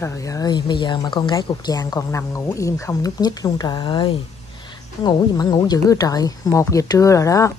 Trời ơi, bây giờ mà con gái cục vàng còn nằm ngủ im không nhúc nhích luôn trời ơi. Nó ngủ gì mà ngủ dữ trời, một giờ trưa rồi đó.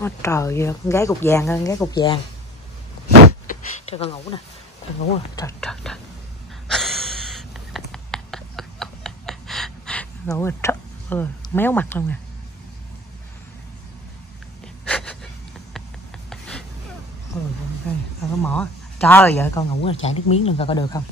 Ôi, trời ơi, con gái cục vàng ơi, con gái cục vàng. Trời con ngủ nè, con ngủ rồi trời trời trời. ngủ rồi, trời ơi, méo mặt luôn nè. Ôi, cái con có mỏ. Trời ơi, con ngủ rồi chảy nước miếng luôn coi có được không?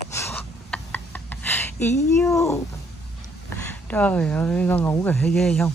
Yêu Trời ơi, con ngủ rồi thấy ghê không?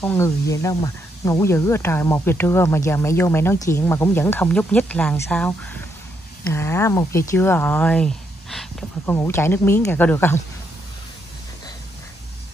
Con người vậy đâu mà, Ngủ dữ ở trời, một giờ trưa Mà giờ mẹ vô mẹ nói chuyện mà cũng vẫn không nhúc nhích là làm sao? À một giờ trưa rồi. Trời ơi, con ngủ chảy nước miếng kìa, có được không?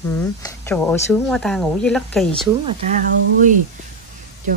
Ừ. Trời ơi, sướng quá ta, ngủ với lắc kỳ sướng mà ta ơi. Trời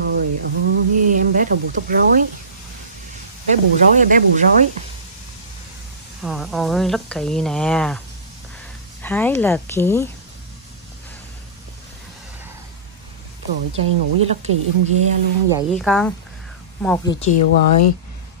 ơi, em bé đầu bù tóc rối. Bé bù rối em bé bù rối. Rồi ôi rất kỳ nè. Hái là ký Rồi chay ngủ với Lucky im ghe luôn Dậy đi con. Một giờ chiều rồi.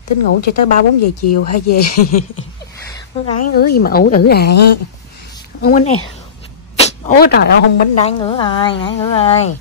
Tính ngủ cho tới ba, bốn giờ chiều hay về. Muốn ái ngứa gì mà ủ ử à? Bánh nè. Ôi, trời ơi không bánh đang ngứa rồi nãy ngứa ơi.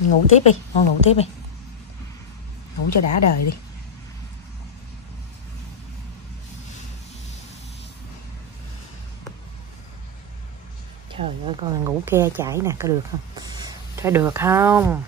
Ngủ tiếp đi, Con ngủ tiếp đi. Ngủ cho đã đời đi. Trời ơi con ngủ ke chảy nè có được không? Trời được không?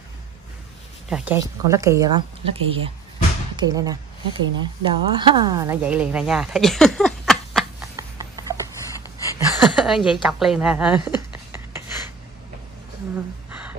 Trời chay con Lucky kìa con. Lucky kìa. Lucky đây nè Lucky nè. Đó nó dậy liền nè nha. Thấy Vậy chọc liền nè.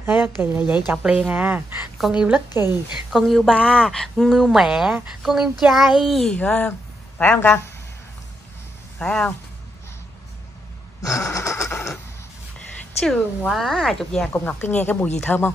Thấy Lucky là vậy chọc liền à. Con yêu Lucky Con yêu ba Con yêu mẹ Con yêu chay Phải không? Phải không con? Phải không trường quá. Chục già cùng ngọc cái nghe cái mùi gì thơm không?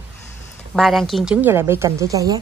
Ba đang chiên trứng với lại bacon cho chay á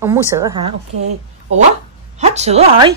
ông muốn sữa hả? Ok. Ủa? Hết sữa rồi?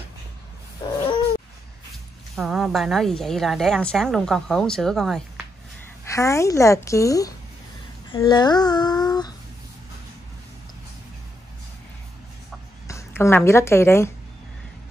Ờ, bà nói gì vậy là để ăn sáng luôn con khỏi uống sữa con ơi. Hái là ký. Hello con nằm với lá kỳ đây.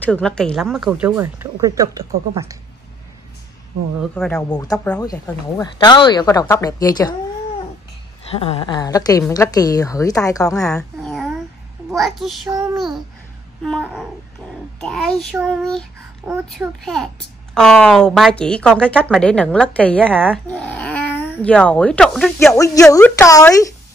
Thương lá kỳ lắm á cô chú ơi. Cô, cô, cô có mặt. Ôi, có cái đầu bù tóc rối kìa, coi ngủ à. Trời ơi, có đầu tóc đẹp ghê chưa? À, à, Lucky, Lucky hửi tay con hả? Yeah. What you show me? Mom, show me how to pet. Ồ, oh, ba chỉ con cái cách mà để nựng Lucky á hả? Yeah. Giỏi, trời rất giỏi dữ trời.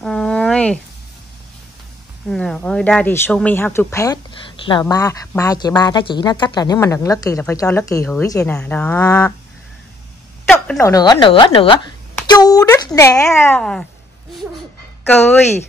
Ôi. Nào ơi, Daddy show me how to pet. Là ba ba chị ba nó chỉ nó cách là nếu mà nựng Lucky là phải cho Lucky hửi vậy nè đó. Trời, nữa nữa nữa nữa chu đích nè. Cười.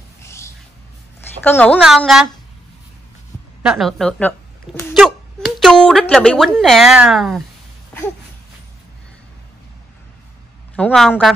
Con ngủ ngon không? Nó nữa nữa nữa chu chu đích là bị quýnh nè. Ngủ ngon không con?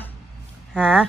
Hả?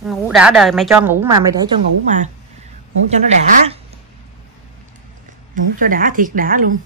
Ngủ đã đời mày cho ngủ mà mày để cho ngủ mà ngủ cho nó đã. Ngủ cho đã thiệt đã luôn.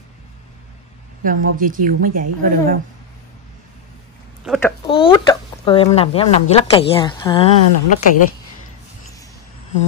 Gần một giờ chiều mới dậy có được không? Ôi trời ôi trời. Ơi em nằm em nằm với lắc kỳ à. À nằm lắc kỳ đi ừ.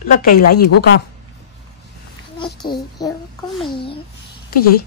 lắc kỳ là gì của con? Mấy chị yêu của mẹ. cái gì?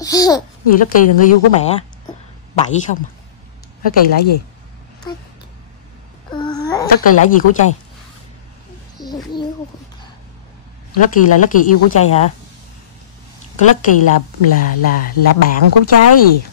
Gì lắc kỳ là người yêu của mẹ? Bậy không à? Lắc kỳ là gì? Lắc kỳ là gì của chay chị yêu. Lucky là Lucky yêu của trai hả? Cái Lucky là là là là bạn của trai.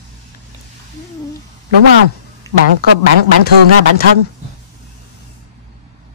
Đúng không? Bạn có bạn bạn thường hay bạn thân?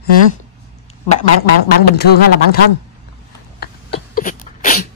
Hả? Bạn bạn bạn bạn bình thường hay là bạn thân?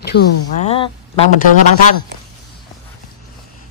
Thường quá. Bạn bình thường hay bạn thân?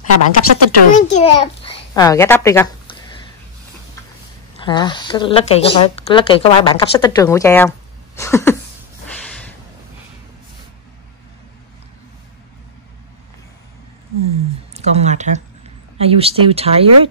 Hai bạn cấp sách tới trường. Ờ, ghé tóc đi con. Hả? Cái Lucky có phải Lucky có phải bạn cấp sách tới trường của trai không? con mệt hả? Are you still tired?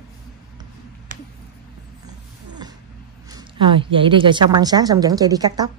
Rồi, dậy đi rồi xong ăn sáng xong dẫn chạy đi cắt tóc.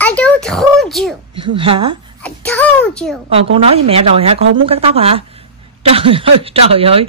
I don't told you. Hả? I told you. Ờ con nói với mẹ rồi hả? Con không muốn cắt tóc hả? Trời ơi, trời ơi.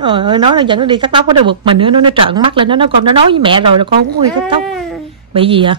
Trời ơi, nói là dẫn nó đi cắt tóc có được bực mình nữa, nó nó trợn mắt lên nó nói con nó nói với mẹ rồi là con không muốn đi cắt tóc. Mm. bị gì vậy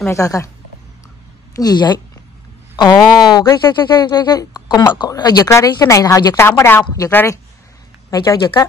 mẹ coi coi cái gì vậy ồ cái cái cái cái cái, cái con, con, con giật ra đi cái này hồi giật ra không có đau giật ra đi. Mẹ cho giật á.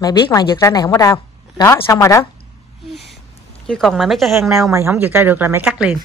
Mày biết mà giật ra này không có đau. Đó xong rồi đó. Chứ còn mà mấy cái hang nào mày không giật ra được là mày cắt liền.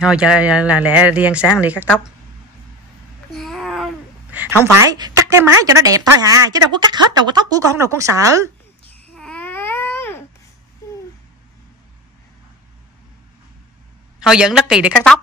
Thôi chờ là lẹ đi ăn sáng đi cắt tóc. Không. không phải cắt cái mái cho nó đẹp thôi hà chứ đâu có cắt hết đầu cái tóc của con đâu con sợ Không thôi dẫn đất kỳ để cắt tóc.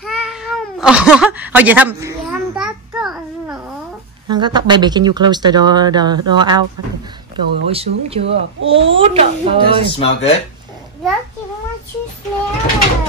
Không. Ủa, thôi vậy thăm. Nữa. Không cắt tóc baby can you close the door the door out? Trời ơi sướng chưa? Ôi trời Does ơi. it smell good?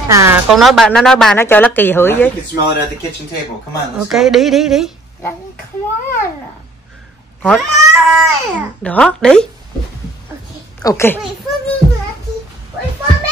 À con nói bà nó nói bà nó cho Lucky hửi You với. Ok đi đi đi. Đó đi. Ok for me, Lucky. Wait for me.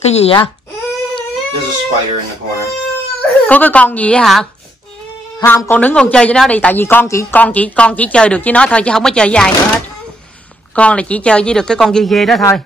cái gì vậy? Go. There's a spider in the corner. có cái con gì á hả? Không con đứng con chơi với nó đi tại vì con chỉ con chỉ con chỉ chơi được với nó thôi chứ không có chơi với ai nữa hết. Con là chỉ chơi với được cái con ghê ghê đó thôi.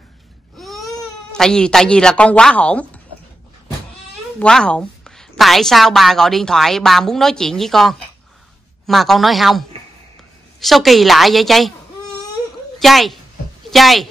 Tại vì tại vì là con quá hỗn quá hỗn tại sao bà gọi điện thoại bà muốn nói chuyện với con? Mà con nói không. Sao kỳ lạ vậy chay? Chay chay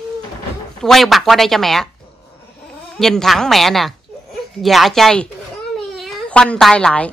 quay mặt qua đây cho mẹ nhìn thẳng mẹ nè. Dạ chay. Khoanh tay lại.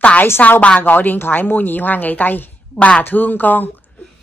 Tại sao bà gọi điện thoại mua nhị hoa nghệ tây? Bà thương con.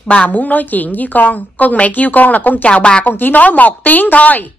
Bà muốn nói chuyện với con. Con mẹ kêu con là con chào bà, con chỉ nói một tiếng thôi.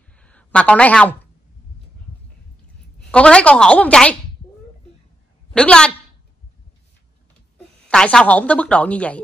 Mà con nói không. Con có thấy con hổ không chạy đứng lên. Tại sao hổn tới mức độ như vậy?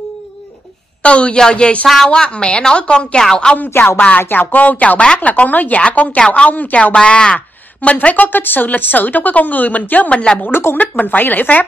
Từ giờ về sau á, mẹ nói con chào ông, chào bà, chào cô, chào bác là con nói dạ con chào ông, chào bà. Mình phải có cái sự lịch sử trong cái con người mình chứ, mình là một đứa con nít, mình phải lễ phép.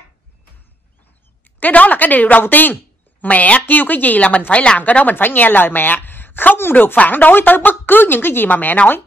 Cái đó là cái điều đầu tiên. Mẹ kêu cái gì là mình phải làm cái đó, mình phải nghe lời mẹ. Không được phản đối tới bất cứ những cái gì mà mẹ nói.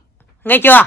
Nghe chưa?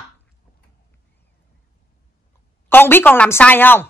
Con biết con làm sai không?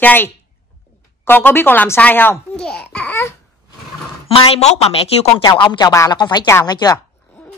Chay, con có biết con làm sai không? Dạ mai mốt mà mẹ kêu con chào ông, chào bà là con phải chào nghe chưa?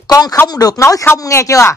Con không được nói không nghe chưa?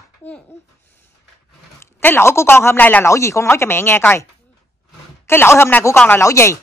Cái lỗi của con hôm nay là lỗi gì con nói cho mẹ nghe coi. Cái lỗi hôm nay của con là lỗi gì?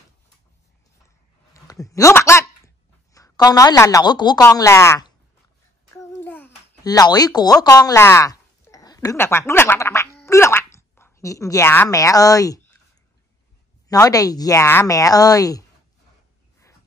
Ngứa mặt lên. Con nói là lỗi của con là lỗi của con là đứng đàng hoàng, đứng đàng hoàng đàng hoàng, đứng đàng hoàng. Dạ mẹ ơi. Nói đi dạ mẹ ơi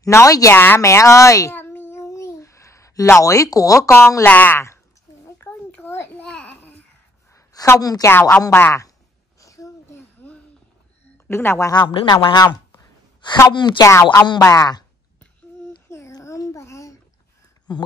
nói dạ mẹ ơi. Dạ lỗi của con là không chào ông bà. đứng đàng hoàng không? Đứng đàng hoàng không? Không chào ông bà.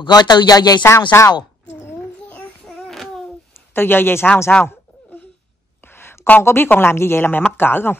Rồi từ giờ về sao sao? Từ giờ về sau làm sao? Con có biết con làm như vậy là mẹ mắc cỡ không?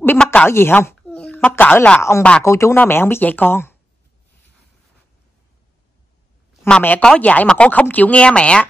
Biết mắc cỡ gì không mắc cỡ là ông bà cô chú nói, mẹ không biết dạy con. Mà mẹ có dạy mà con không chịu nghe mẹ.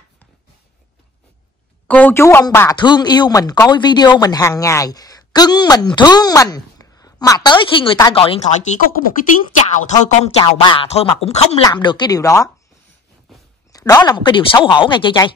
Cô chú ông bà thương yêu mình, coi video mình hàng ngày cưng mình, thương mình. Mà tới khi người ta gọi điện thoại, chỉ có có một cái tiếng chào thôi, con chào bà thôi mà cũng không làm được cái điều đó. Đó là một cái điều xấu hổ, nghe chưa chay?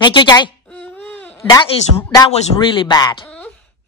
Nghe chưa chay? That is, that was really bad.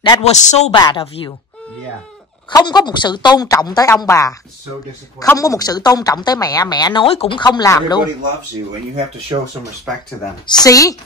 That was so bad of you. Yeah không có một sự tôn trọng tới ông bà. Không có một sự tôn trọng tới mẹ. Mẹ nói cũng không làm luôn. Everybody loves you, and you have to show some respect to them. xí.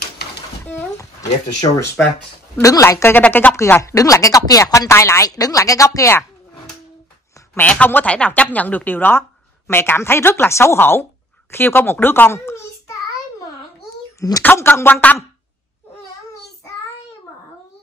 Đứng lại cái, cái cái góc kia rồi. Đứng lại cái góc kia. Khoanh tay lại. Đứng lại cái góc kia. Mẹ không có thể nào chấp nhận được điều đó. Mẹ cảm thấy rất là xấu hổ khi có một đứa con không cần quan tâm Mommy sai mommy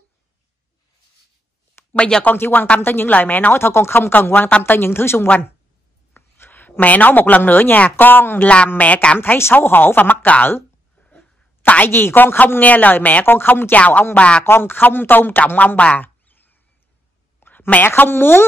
bây giờ con chỉ quan tâm tới những lời mẹ nói thôi, con không cần quan tâm tới những thứ xung quanh. Mẹ nói một lần nữa nha, con làm mẹ cảm thấy xấu hổ và mắc cỡ. Tại vì con không nghe lời mẹ, con không chào ông bà, con không tôn trọng ông bà. Mẹ không muốn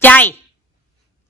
chay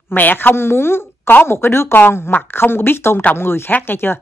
mẹ không muốn có một cái đứa con mà không biết tôn trọng người khác, nghe chưa?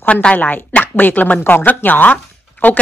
Khoanh tay lại, đặc biệt là mình còn rất nhỏ, ok?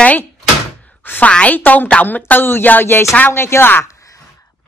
Phải tôn trọng từ giờ về sau nghe chưa?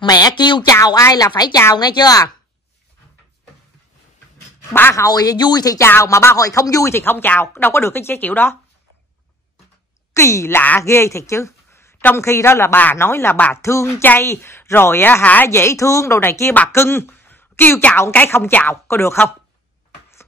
Mẹ kêu chào ai là phải chào nghe chưa? Ba hồi vui thì chào, mà ba hồi không vui thì không chào. Đâu có được cái cái kiểu đó. Kỳ lạ ghê thiệt chứ. Trong khi đó là bà nói là bà thương chay, rồi á hả, dễ thương, đồ này kia, bà cưng. Kêu chào một cái không chào, có được không?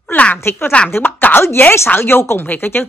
Làm thiệt nó làm thì bắt cỡ, dễ sợ vô cùng thiệt cái chứ.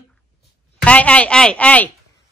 Ê ê ê ê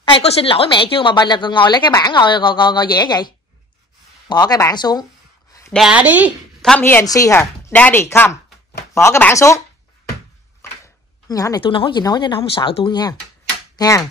ê có xin lỗi mẹ chưa mà bà là ngồi lấy cái bảng ngồi ngồi ngồi, ngồi vẽ vậy? Bỏ cái bảng xuống. Daddy come here and see her. Daddy come. Bỏ cái bảng xuống. Nhỏ này tôi nói gì nói nó không sợ tôi nha. Nha.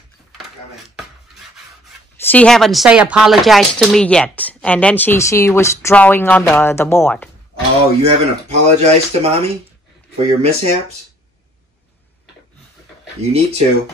She haven't say apologize to me yet and then she she was drawing on the the board. Oh, you haven't apologized to mommy for your mishaps? You need to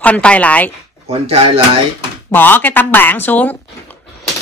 khoanh tay lại. One tie lại. bỏ cái tấm bảng xuống.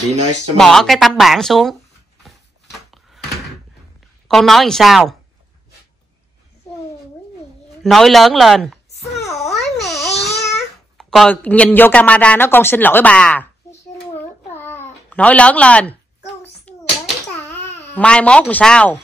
Nice bỏ cái tấm bảng xuống. Con nói làm sao? Nói lớn lên. Xin lỗi mẹ. coi nhìn vô camera nó con xin lỗi bà. Xin lỗi bà. nói lớn lên. Con xin lỗi bà. mai mốt làm sao?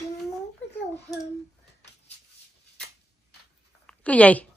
Cái gì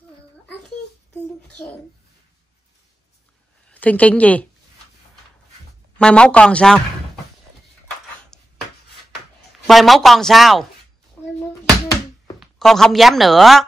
thiên kinh gì? Mai mốt con sao? Mai mốt con sao? Con. Không dám nữa.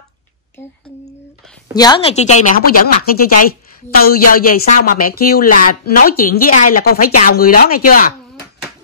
Nhớ nghe chưa chay mẹ không có dẫn mặt nghe chưa chay? Từ giờ về sau mà mẹ kêu là nói chuyện với ai là con phải chào người đó nghe chưa?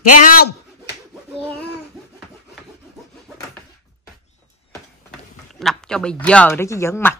Nghe không? Yeah. đập cho bây giờ đó chứ dẫn mặt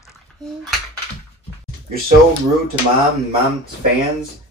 You're so rude to mom and mom's fans.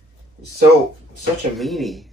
So such a meanie.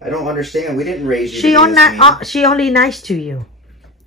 I don't understand. We didn't raise you she, to be on this mean. uh, she only nice to you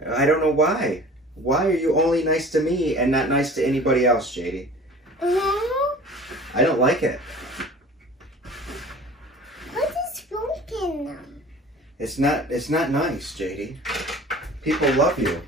I don't know why. Why are you only nice to me and not nice to anybody else, JD? No. I don't like it. What is broken? It's not it's not nice, JD. People love you.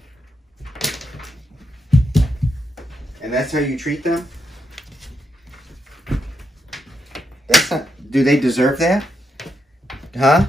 And that's how you treat them? That's not do they deserve that? Huh?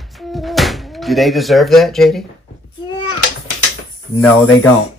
Do they deserve that, JD? Yes. No, they don't.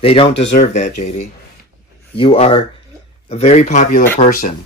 They don't deserve that, JD. You are a very popular person,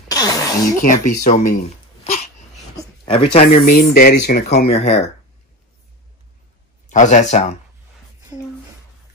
and you can't be so mean. Every time you're mean, Daddy's gonna comb your hair. How's that sound?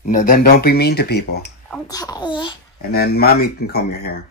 No. No, then don't be mean to people, Okay. and then mommy can comb your hair.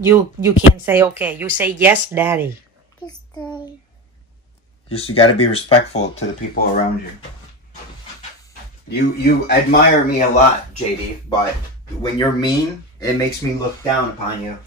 you you can't say okay you say yes daddy Just stay. Just you got to be respectful to the people around you. You you admire me a lot, JD, but when you're mean, it makes me look down upon you.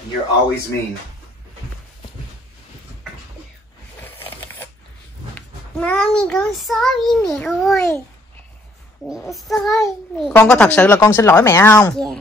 And you're always mean. Mommy, con sorry mẹ ơi. Mẹ sorry mẹ. con có thật sự là con xin lỗi mẹ không Yeah.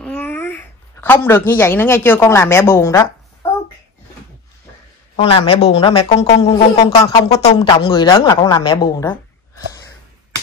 không được như vậy nữa nghe chưa con làm mẹ buồn đó Okay. con làm mẹ buồn đó mẹ con con con con con con không có tôn trọng người lớn là con làm mẹ buồn đó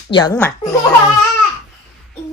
giỡn mặt mẹ.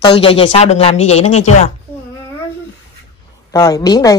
Từ giờ về sau đừng làm như vậy nữa nghe chưa Yeah. rồi biến đi